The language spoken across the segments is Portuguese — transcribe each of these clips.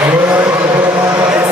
Glória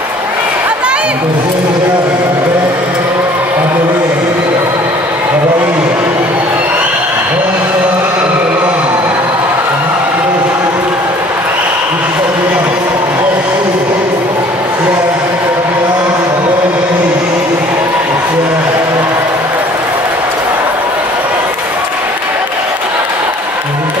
Vamos